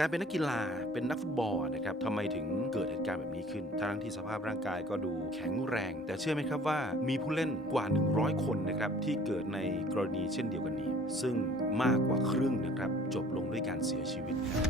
การเป็นนักกีฬาเป็นนักฟุตบอลนะครับทำไมถึงเกิดเหตุการณ์แบบนี้ขึ้น ทั้งที่สภาพร่างกายก็ดูแข็งแรง แต่เชื่อไหมครับว่ามีผู้เล่นกว่า 100 คนนะครับที่เกิดในกรณีเช่นเดียวกันนี้ ซึ่งมากกว่าครึ่งนะครับจบลงด้วยการเสียชีวิตครับ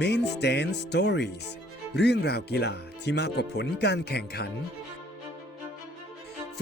Main Stand Stories เรื่องราวกีฬาที่มากกว่าผลการแข่งขัน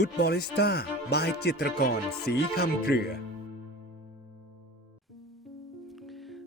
ฟุตบอลิสต้า บายจิตรกร สีคำเครือ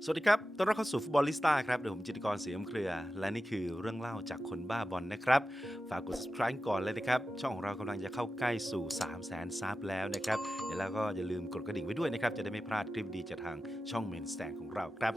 สวัสดีครับ ต้อนรับเข้าสู่ฟุตบอลลิสต้าครับ เดี๋ยวผมจิตรกรเสียมเครือ และนี่คือเรื่องเล่าจากคนบ้าบอลนะครับ ฝากกด subscribe ก่อนเลยนะครับ ช่องของเรากำลังจะเข้าใกล้สู่ 3 0 0แสนซับแล้วนะครับเดี๋ยวแล้วก็อย่าลืมกดกระดิ่งไว้ด้วยนะครับ จะได้ไม่พลาดคลิปดีจากทางช่องเมนสแตนของเราครับ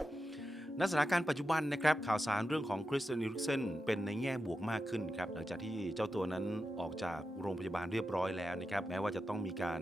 ณสถานการณ์ปัจจุบันนะครับข่าวสารเรื่องของคริสเตียนอิริกเซนเป็นในแง่บวกมากขึ้นครับหลังจากที่เจ้าตัวนั้นออกจากโรงพยาบาลเรียบร้อยแล้วนะครับแม้ว่าจะต้องมีการ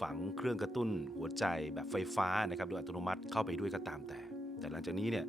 ฝังเครื่องกระตุ้นหัวใจแบบไฟฟ้านะครับโดยอัตโนมัติเข้าไปด้วยก็ตามแต่ แต่หลังจากนี้เนี่ย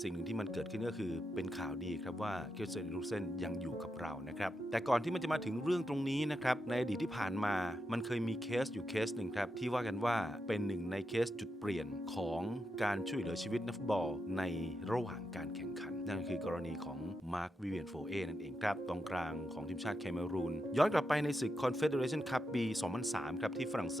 สิ่งหนึ่งที่มันเกิดขึ้นก็คือเป็นข่าวดีครับว่าเคริสเซนอิริกเซนยังอยู่กับเรานะครับแต่ก่อนที่มันจะมาถึงเรื่องตรงนี้นะครับในอดีตที่ผ่านมามันเคยมีเคสอยู่เคสหนึ่งครับที่ว่ากันว่าเป็นหนึ่งในเคสจุดเปลี่ยนของการช่วยเหลือชีวิตนักฟุตบอลในระหว่างการแข่งขัน นั่นคือกรณีของมาร์ควิเวียนโฟเอนั่นเองครับตรงกลางของทีมชาติแคเมรูน ย้อนกลับไปในศึก Confederation Cup ปี 2003 ครับที่ฝรั่งเศ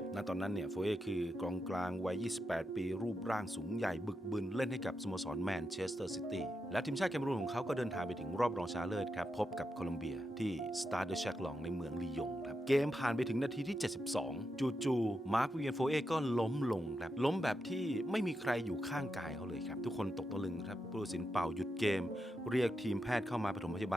สณตอนนั้นเนี่ยโฟเอคือกองกลางวัย 28 ปี รูปร่างสูงใหญ่บึกบึนเล่นให้กับสโมสรแมนเชสเตอร์ซิตี้ และทีมชาติแคเมรูนของเขาก็เดินทางไปถึงรอบรองชนะเลิศครับ พบกับโคลอมเบียที่สตาร์เดอ c แชกลองในเมืองลียงครับ เกมผ่านไปถึงนาทีที่ 72 จู่ๆมาร์ควิเวียนโฟเอก็ล้มลงครับ ล้มแบบที่ไม่มีใครอยู่ข้างกายเขาเลยครับ ทุกคนตกตะลึงครับผู้ตัดสินเป่าหยุดเกม เรียกทีมแพทย์เข้ามาปฐมพยาบ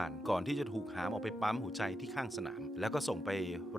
าล ก่อนที่จะถูกหามออกไปปั๊มหัวใจที่ข้างสนาม แล้วก็ส่งไป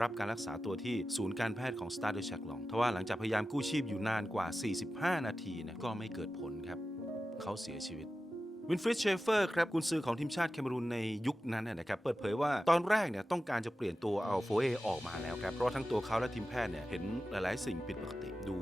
รับการรักษาตัวที่ศูนย์การแพทย์ของสตาร์เดอ c แชกลองทว่าหลังจากพยายามกู้ชีพอยู่นานกว่า 45 นาทีนะก็ไม่เกิดผลครับเขาเสียชีวิต วินฟริดเชฟเฟอร์ครับกุนซือของทีมชาติแคเมรูนในยุคนั้นนะครับเปิดเผยว่าตอนแรกเนี่ยต้องการจะเปลี่ยนตัวเอาโฟเอออกมาแล้วครับเพราะทั้งตัวเขาและทีมแพทย์เนี่ยเห็นหลายๆ สิ่งผิดปกติดู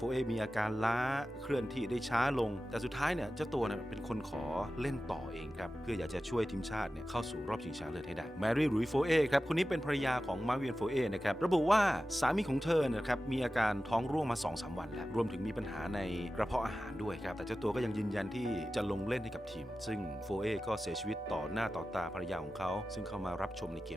โฟเอมีอาการล้าเคลื่อนที่ได้ช้าลง แต่สุดท้ายเนี่ยเจ้าตัวเนี่ยเป็นคนขอเล่นต่อเองครับเพื่ออยากจะช่วยทีมชาติเนี่ยเข้าสู่รอบชิงชนะเลิศให้ได้แมรี่รุยโฟเอครับคนนี้เป็นภรรยาของมาเวียนโฟเอนะครับระบุว่าสามีของเธอนะครับมีอาการท้องร่วงมา2-3วันแล้วรวมถึงมีปัญหาในกระเพาะอาหารด้วยครับแต่เจ้าตัวก็ยังยืนยันที่จะลงเล่นให้กับทีม ซึ่งโฟเอก็เสียชีวิตต่อหน้าต่อตาภรรยาของเขา ซึ่งเข้ามารับชมในเก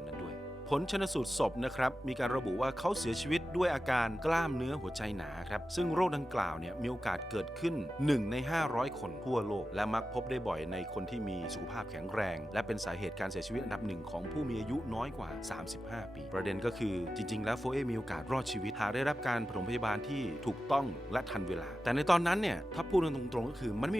มนั้นด้วย ผลชนสูตรศพนะครับมีการระบุว่าเขาเสียชีวิตด้วยอาการกล้ามเนื้อหัวใจหนาครับซึ่งโรคดังกล่าวเนี่ยมีโอกาสเกิดขึ้น 1 ใน 500 คนทั่วโลก และมักพบได้บ่อยในคนที่มีสุขภาพแข็งแรง และเป็นสาเหตุการเสียชีวิตอันดับหนึ่งของผู้มีอายุน้อยกว่า 35 ปี ประเด็นก็คือจริง ๆ แล้วโฟเอมีโอกาสรอดชีวิต หากได้รับการปฐมพยาบาลที่ถูกต้องและทันเวลา แต่ในตอนนั้นเนี่ยถ้าพูดตรงๆก็คือ มันไม่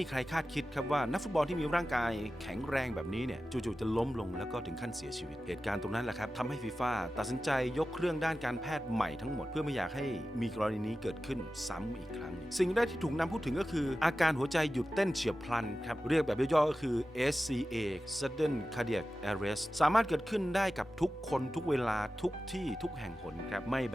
มีใครคาดคิดครับว่านักฟุตบอลที่มีร่างกายแข็งแรงแบบนี้เนี่ยจู่ๆจะล้มลงแล้วก็ถึงขั้นเสียชีวิตเหตุการณ์ตรงนั้นแหละครับทำให้ฟีฟ่าตัดสินใจยกเครื่องด้านการแพทย์ใหม่ทั้งหมด เพื่อไม่อยากให้มีกรณีนี้เกิดขึ้นซ้ำอีกครั้ง สิ่งแรกที่ถูกนำพูดถึงก็คือ อาการหัวใจหยุดเต้นเฉียบพลันครับ เรียกแบบย่อๆก็คือ SCA Sudden Cardiac Arrest สามารถเกิดขึ้นได้กับทุกคนทุกเวลาทุกที่ทุกแห่งหนครับไม่แ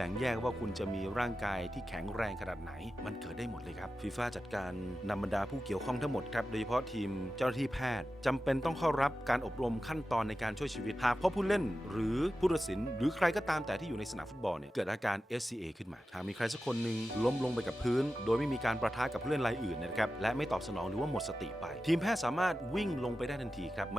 บ่งแยกว่าคุณจะมีร่างกายที่แข็งแรงขนาดไหน มันเกิดได้หมดเลยครับฟีฟ่าจัดการนำบรรดาผู้เกี่ยวข้องทั้งหมดครับโดยเฉพาะทีมเจ้าหน้าที่แพทย์จำเป็นต้องเข้ารับการอบรมขั้นตอนในการช่วยชีวิตหากพบผู้เล่น หรือผู้ตัดสิน หรือใครก็ตามแต่ที่อยู่ในสนามฟุตบอลเนี่ยเกิดอาการ SCA ขึ้นมา หากมีใครสักคนหนึ่งล้มลงไปกับพื้น โดยไม่มีการประทะกับผู้เล่นรายอื่นนะครับและไม่ตอบสนองหรือว่าหมดสติไป ทีมแพทย์สามารถวิ่งลงไปได้ทันทีครับไ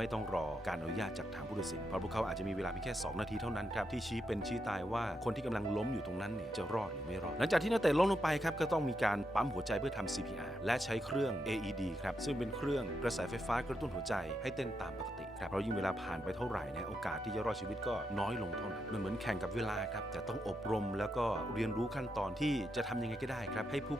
ม่ต้องรอการอนุญาตจากทางผู้ตัดสินเพราะพวกเขาอาจจะมีเวลาเพียงแค่ 2 นาทีเท่านั้นครับที่ชี้เป็นชี้ตายว่าคนที่กำลังล้มอยู่ตรงนั้นเนี่ยจะรอดหรือไม่รอดหลังจากที่นักเตะล้มลงไปครับก็ต้องมีการปั๊มหัวใจเพื่อทำ CPR และใช้เครื่อง AED ครับซึ่งเป็นเครื่องกระแสไฟฟ้ากระตุ้นหัวใจให้เต้นตามปกติครับเพราะยิ่งเวลาผ่านไปเท่าไหร่เนี่ยโอกาสที่จะรอดชีวิตก็น้อยลงเท่านั้นมันเหมือนแข่งกับเวลาครับ แต่ต้องอบรมแล้วก็เรียนรู้ขั้นตอนที่จะทำยังไงก็ได้ครับ ให้ผู้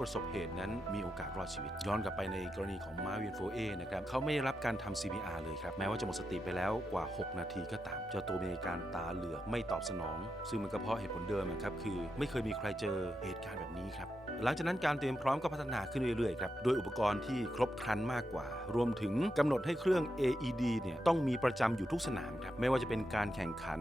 ประสบเหตุนั้นมีโอกาสรอดชีวิต ย้อนกลับไปในกรณีของมาเวียนโฟเอนะครับเขาไม่ได้รับการทำ CPR เลยครับ แม้ว่าจะหมดสติไปแล้วกว่า 6 นาทีก็ตาม เจ้าตัวมีอาการตาเหลือกไม่ตอบสนอง ซึ่งมันก็เพราะเหตุผลเดิมครับคือไม่เคยมีใครเจอเหตุการณ์แบบนี้ครับ หลังจากนั้นการเตรียมพร้อมก็พัฒนาขึ้นเรื่อยๆครับโดยอุปกรณ์ที่ครบครันมากกว่า รวมถึงกำหนดให้เครื่อง AED เนี่ยต้องมีประจำอยู่ทุกสนามครับไม่ว่าจะเป็นการแข่งขัน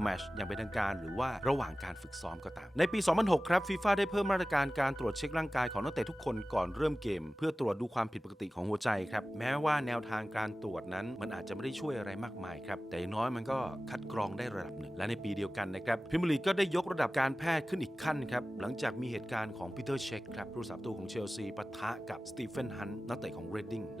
แมชอย่างเป็นทางการหรือว่าระหว่างการฝึกซ้อมก็ตาม ในปี 2006 ครับฟีฟ่าได้เพิ่มมาตรการการตรวจเช็คร่างกายของนักเตะทุกคนก่อนเริ่มเกม เพื่อตรวจดูความผิดปกติของหัวใจครับแม้ว่าแนวทางการตรวจนั้น มันอาจจะไม่ได้ช่วยอะไรมากมายครับแต่น้อยมันก็คัดกรองได้ระดับหนึ่ง และในปีเดียวกันนะครับพิมลีกก็ได้ยกระดับการแพทย์ขึ้นอีกขั้นครับหลังจากมีเหตุการณ์ของปีเตอร์เชคครับผู้รักษาประตูของเชลซีปะทะกับสตีเฟนฮันต์นักเตะของเรดดิ้งแ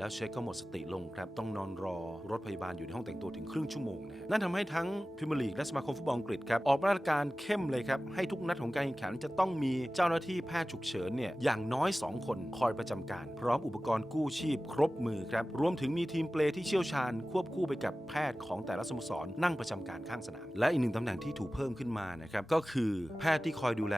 ล้วเช็คก็หมดสติลงครับต้องนอนรอรถพยาบาลอยู่ในห้องแต่งตัวถึงครึ่งชั่วโมงนะนั่นทำให้ทั้งพรีเมียร์ลีกและสมาคมฟุตบอลอังกฤษครับออกมาตรการเข้มเลยครับให้ทุกนัดของการแข่งขันจะต้องมีเจ้าหน้าที่แพทย์ฉุกเฉินเนี่ยอย่างน้อย 2 คนคอยประจำการ พร้อมอุปกรณ์กู้ชีพครบมือครับรวมถึงมีทีมเปลที่เชี่ยวชาญ ควบคู่ไปกับแพทย์ของแต่ละสโมสรนั่งประจำการข้างสนาม และอีกหนึ่งตำแหน่งที่ถูกเพิ่มขึ้นมานะครับก็คือแพทย์ที่คอยดูแล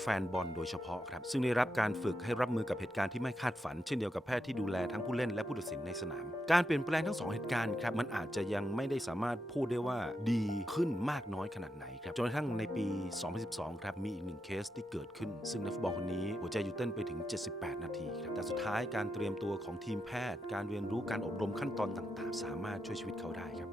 แฟนบอลโดยเฉพาะครับซึ่งได้รับการฝึกให้รับมือกับเหตุการณ์ที่ไม่คาดฝัน เช่นเดียวกับแพทย์ที่ดูแลทั้งผู้เล่นและผู้ตัดสินในสนาม การเปลี่ยนแปลงทั้งสองเหตุการณ์ครับมันอาจจะยังไม่ได้สามารถพูดได้ว่าดีขึ้นมากน้อยขนาดไหนครับจนกระทั่งในปี 2012 ครับมีอีกหนึ่งเคสที่เกิดขึ้น ซึ่งนักฟุตบอลคนนี้หัวใจหยุดเต้นไปถึง 78 นาทีครับแต่สุดท้ายการเตรียมตัวของทีมแพทย์ การเรียนรู้การอบรมขั้นตอนต่างๆ สามารถช่วยชีวิตเขาได้ครับ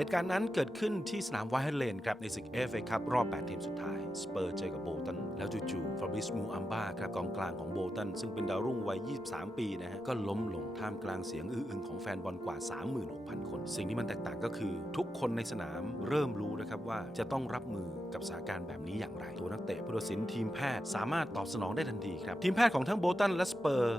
เหตุการณ์นั้นเกิดขึ้นที่สนามไวท์เฮดเลนครับในศึกเอฟเอคัพรอบ 8 ทีมสุดท้าย สเปอร์เจอกับโบตัน แล้วจู่ๆฟาบริสมูอัมบาครับกองกลางของโบตัน ซึ่งเป็นดาวรุ่งวัย 23 ปีนะฮะก็ล้มลงท่ามกลางเสียงอื้ออึงของแฟนบอลกว่า 36,000 คน สิ่งที่มันแตกต่างก็คือ ทุกคนในสนามเริ่มรู้นะครับว่าจะต้องรับมือกับสถานการณ์แบบนี้อย่างไร ตัวนักเตะผู้ตัดสินทีมแพทย์สามารถตอบสนองได้ทันทีครับทีมแพทย์ของทั้งโบตันและสเปอร์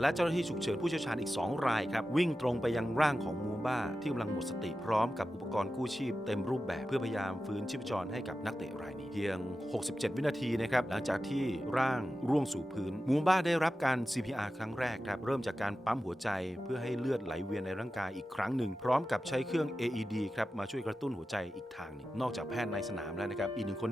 และเจ้าหน้าที่ฉุกเฉินผู้เชี่ยวชาญอีก 2 รายครับวิ่งตรงไปยังร่างของมูบ้าที่กำลังหมดสติพร้อมกับอุปกรณ์กู้ชีพเต็มรูปแบบเพื่อพยายามฟื้นชีพจรให้กับนักเตะรายนี้ เพียง 67 วินาทีนะครับหลังจากที่ร่างร่วงสู่พื้นมูบ้าได้รับการ CPR ครั้งแรกครับเริ่มจากการปั๊มหัวใจเพื่อให้เลือดไหลเวียนในร่างกายอีกครั้งหนึ่ง พร้อมกับใช้เครื่อง AED ครับมาช่วยกระตุ้นหัวใจอีกทางหนึ่งนอกจากแพทย์ในสนามแล้วนะครับอีกหนึ่งคน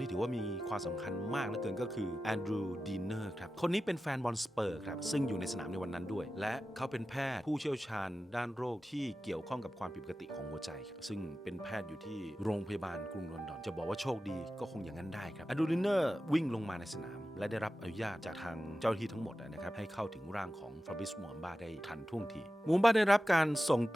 ที่ถือว่ามีความสำคัญมากเหลือเกินก็คือแอนดรูดีเนอร์ครับคนนี้เป็นแฟนบอลสเปอร์ครับซึ่งอยู่ในสนามในวันนั้นด้วย และเขาเป็นแพทย์ผู้เชี่ยวชาญด้านโรคที่เกี่ยวข้องกับความผิดปกติของหัวใจ ซึ่งเป็นแพทย์อยู่ที่โรงพยาบาลกรุงลอนดอน จะบอกว่าโชคดีก็คงอย่างนั้นได้ครับอนดรูดีเนอร์วิ่งลงมาในสนาม และได้รับอนุญาตจากทางเจ้าหน้าที่ทั้งหมดนะครับให้เข้าถึงร่างของฟาบิสมูมบ้าได้ทันท่วงทีมูมบ้าได้รับการส่ง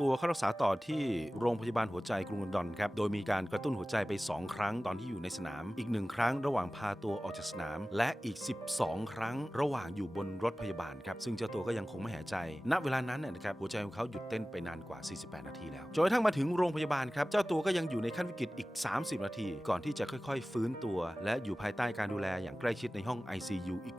ตัวเข้ารักษาต่อที่โรงพยาบาลหัวใจกรุงลอนดอนครับโดยมีการกระตุ้นหัวใจไป 2 ครั้งตอนที่อยู่ในสนาม อีกหนึ่งครั้งระหว่างพาตัวออกจากสนาม และอีก 12 ครั้งระหว่างอยู่บนรถพยาบาลครับซึ่งเจ้าตัวก็ยังคงไม่หายใจ ณเวลานั้นนยนะครับหัวใจของเขาหยุดเต้นไปนานกว่า 48 นาทีแล้วจนกระทั่งมาถึงโรงพยาบาลครับเจ้าตัวก็ยังอยู่ในขั้นวิกฤตอีก 30 นาที ก่อนที่จะค่อยๆ ฟื้นตัว และอยู่ภายใต้การดูแลอย่างใกล้ชิดในห้อง ICU อีก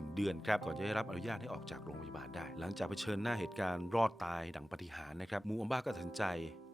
1 เดือนครับก่อนจะได้รับอนุญาตให้ออกจากโรงพยาบาลได้ หลังจากเผชิญหน้าเหตุการณ์รอดตายดังปาฏิหารย์นะครับมูอัมบ้าก็ตัดสินใจ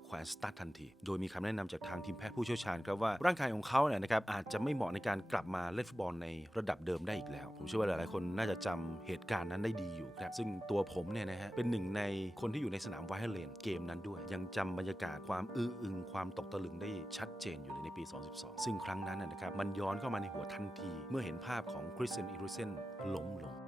แขวนสตาร์ททันที โดยมีคำแนะนำจากทางทีมแพทย์ผู้เชี่ยวชาญครับว่าร่างกายของเขาเนี่ยนะครับอาจจะไม่เหมาะในการกลับมาเล่นฟุตบอลในระดับเดิมได้อีกแล้ว ผมเชื่อว่าหลายๆคนน่าจะจำเหตุการณ์นั้นได้ดีอยู่ครับซึ่งตัวผมเนี่ยนะฮะเป็นหนึ่งในคนที่อยู่ในสนามไวท์เลนเกมนั้นด้วย ยังจำบรรยากาศความอื้ออึงความตกตะลึงได้ชัดเจนอยู่เลยในปี 2012 ซึ่งครั้งนั้นนะครับมันย้อนเข้ามาในหัวทันที เมื่อเห็นภาพของคริสเซนอีรุเซนล้มลง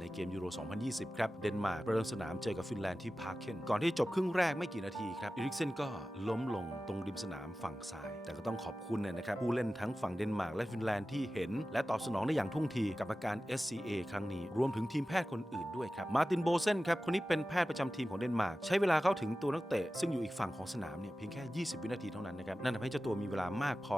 ในเกมยูโร 2020 ครับ เดนมาร์กประเดิมสนามเจอกับฟินแลนด์ที่พาร์คเคนก่อนที่จบครึ่งแรกไม่กี่นาทีครับอีริกเซนก็ล้มลงตรงริมสนามฝั่งซ้าย แต่ก็ต้องขอบคุณเนี่ยนะครับ ผู้เล่นทั้งฝั่งเดนมาร์กและฟินแลนด์ที่เห็น และตอบสนองได้อย่างทุ่งทีกับอาการ SCA ครั้งนี้ รวมถึงทีมแพทย์คนอื่นด้วยครับ มาร์ตินโบเซนครับคนนี้เป็นแพทย์ประจำทีมของเดนมาร์กใช้เวลาเข้าถึงตัวนักเตะซึ่งอยู่อีกฝั่งของสนามเนี่ยเพียงแค่ 20 วินาทีเท่านั้นนะครับนั่นทำให้เจ้าตัวมีเวลามากพอ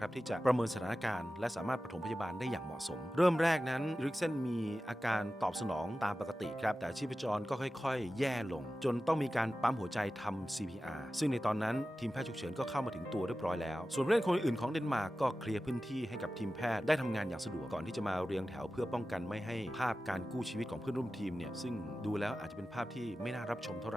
ครับที่จะประเมินสถานการณ์และสามารถปฐมพยาบาลได้อย่างเหมาะสม เริ่มแรกนั้นอีริกเซนมีอาการตอบสนองตามปกติครับ แต่ชีพจรก็ค่อยๆ แย่ลง จนต้องมีการปั๊มหัวใจทำ CPR ซึ่งในตอนนั้นทีมแพทย์ฉุกเฉินก็เข้ามาถึงตัวเรียบร้อยแล้ว ส่วนเพื่อนคนอื่นของเดนมาร์กก็เคลียร์พื้นที่ให้กับทีมแพทย์ได้ทำงานอย่างสะดวกก่อนที่จะมาเรียงแถวเพื่อป้องกันไม่ให้ภาพการกู้ชีวิตของเพื่อนร่วมทีมเนี่ยซึ่งดูแล้วอาจจะเป็นภาพที่ไม่น่ารับชมเท่าไห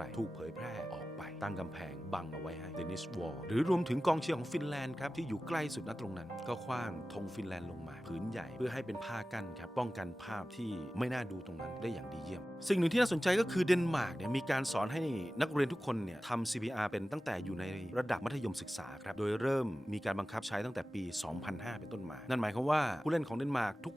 ร่ถูกเผยแพร่ออก ไป ตั้งกำแพงบังเอาไว้ให้เดนิสวอลหรือรวมถึงกองเชียร์ของฟินแลนด์ครับที่อยู่ใกล้สุดณตรงนั้น ก็คว้างธงฟินแลนด์ลงมาผืนใหญ่เพื่อให้เป็นผ้ากั้นครับป้องกันภาพที่ไม่น่าดูตรงนั้นได้อย่างดีเยี่ยม สิ่งหนึ่งที่น่าสนใจก็คือเดนมาร์กเนี่ยมีการสอนให้นักเรียนทุกคนเนี่ยทำ CPR เป็นตั้งแต่อยู่ในระดับมัธยมศึกษาครับโดยเริ่มมีการบังคับใช้ตั้งแต่ปี 2005 เป็นต้นมา นั่นหมายความว่าผู้เล่นของเดนมาร์กทุก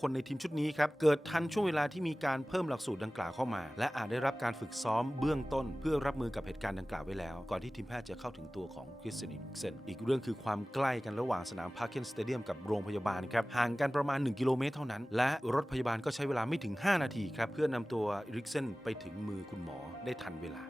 คนในทีมชุดนี้ครับเกิดทันช่วงเวลาที่มีการเพิ่มหลักสูตรดังกล่าวเข้ามา และอาจได้รับการฝึกซ้อมเบื้องต้น เพื่อรับมือกับเหตุการณ์ดังกล่าวไว้แล้ว ก่อนที่ทีมแพทย์จะเข้าถึงตัวของคริสเตียนอีกเซนอีกเรื่องคือความใกล้กันระหว่างสนามพาร์เคนสเตเดียมกับโรงพยาบาลครับห่างกันประมาณ 1 กิโลเมตรเท่านั้น และรถพยาบาลก็ใช้เวลาไม่ถึง 5 นาทีครับเพื่อนำตัวอีริกเซนไปถึงมือคุณหมอได้ทันเวลา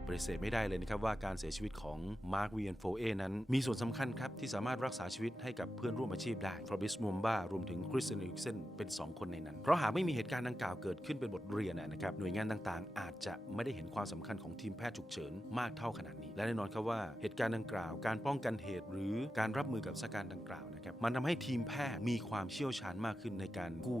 ปฏิเสธไม่ได้เลยนะครับว่าการเสียชีวิตของมาร์ควีนโฟเอนั้น มีส่วนสำคัญครับ ที่สามารถรักษาชีวิตให้กับเพื่อนร่วมอาชีพได้ฟรอบิสมูมบ้ารวมถึงคริสเตนอิกเซนเป็น 2 คนในนั้น เพราะหากไม่มีเหตุการณ์ดังกล่าวเกิดขึ้นเป็นบทเรียนนะครับหน่วยงานต่างๆ อาจจะไม่ได้เห็นความสำคัญของทีมแพทย์ฉุกเฉินมากเท่าขนาดนี้ และแน่นอนครับว่าเหตุการณ์ดังกล่าว การป้องกันเหตุ หรือการรับมือกับสถานการณ์ดังกล่าวนะครับมันทำให้ทีมแพทย์มีความเชี่ยวชาญมากขึ้นในการกู้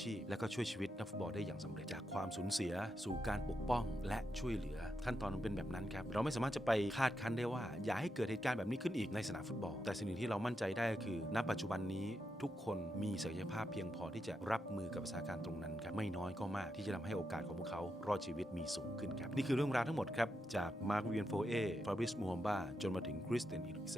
ชีพและก็ช่วยชีวิตนักฟุตบอลได้อย่างสำเร็จจากความสูญเสีย สู่การปกป้องและช่วยเหลือขั้นตอนมันเป็นแบบนั้นครับเราไม่สามารถจะไปคาดคั้นได้ว่า อย่าให้เกิดเหตุการณ์แบบนี้ขึ้นอีกในสนามฟุตบอล แต่สิ่งหนึ่งที่เรามั่นใจได้ก็คือ ณ ปัจจุบันนี้ทุกคนมีศักยภาพเพียงพอที่จะรับมือกับสถานการณ์ตรงนั้นครับไม่น้อยก็มากที่จะทำให้โอกาสของพวกเขารอดชีวิตมีสูงขึ้นครับนี่คือเรื่องราวทั้งหมดครับจากมาร์คเวียนโฟเอฟาบริสมูฮัมบาจนมาถึงคริสเตนอีลิกเซ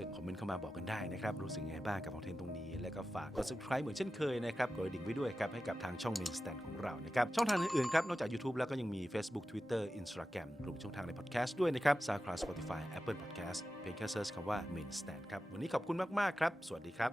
นคอมเมนต์เข้ามาบอกกันได้นะครับรู้สึกไงบ้างกับคอนเทนต์ตรงนี้ และก็ฝากกด subscribe เหมือนเช่นเคยนะครับกดกระดิ่งไว้ด้วยครับให้กับทางช่องเมนสแตนของเรานะครับช่องทางอื่นๆครับนอกจาก YouTube แล้วก็ยังมี Facebook Twitter Instagram รวมช่องทางใน Podcast ด้วยนะครับ SoundCloud Spotify Apple Podcast เพียงแค่เซิร์ชคำว่า Main Stand ครับ วันนี้ขอบคุณมาก ๆ ครับ สวัสดีครับ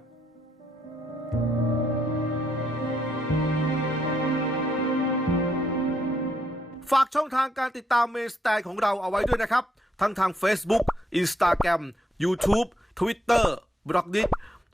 ฝากช่องทางการติดตามเมนสแตนของเราเอาไว้ด้วยนะครับ ทั้งทาง Facebook Instagram YouTube Twitter b l o g d i t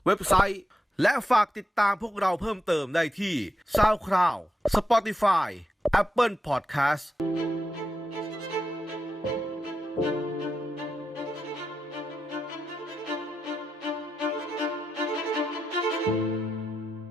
เว็บไซต์ และฝากติดตามพวกเราเพิ่มเติมได้ที่ SoundCloud Spotify Apple Podcast